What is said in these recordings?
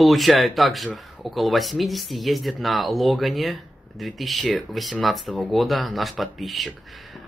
получаю также около 80, ездит на Логане 2018 года наш подписчик.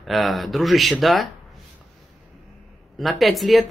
Э, дружище, да, на 5 лет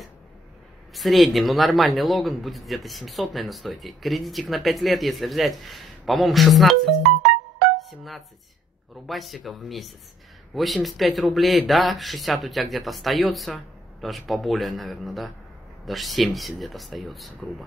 в среднем, ну нормальный Логан будет где-то 700, наверное, стоить. Кредитик на 5 лет, если взять, по-моему, 16-17 рубасиков в месяц. 85 рублей, да, 60 у тебя где-то остается, даже поболее, наверное, да, даже 70 где-то остается, грубо.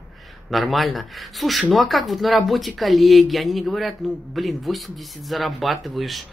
Нормально. Слушай, ну а как вот на работе коллеги, они не говорят, ну, блин, 80 зарабатываешь,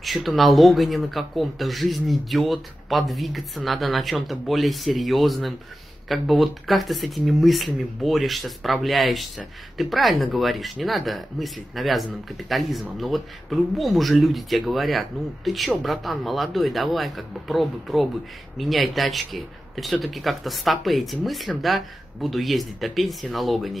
что-то налога не на каком-то, жизнь идет, подвигаться надо на чем-то более серьезным как бы вот как ты с этими мыслями борешься, справляешься. Ты правильно говоришь, не надо мыслить навязанным капитализмом, но вот по-любому же люди тебе говорят, ну ты чё, братан, молодой, давай как бы пробуй, пробуй, меняй тачки. Ты все-таки как-то стопы этим мыслям, да, буду ездить до пенсии на Логане,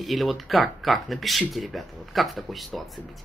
или вот как, как, напишите, ребята, вот как в такой ситуации быть.